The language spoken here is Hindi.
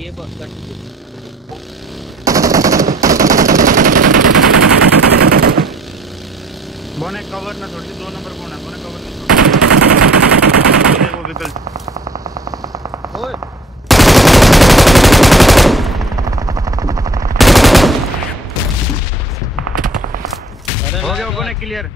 ये बस गट बोने कवर ना छोड़ दो नंबर कोण आहे बोने कवर नहीं छोड़ वो विकल ओए। अरे हो गया लगा। बोने क्लियर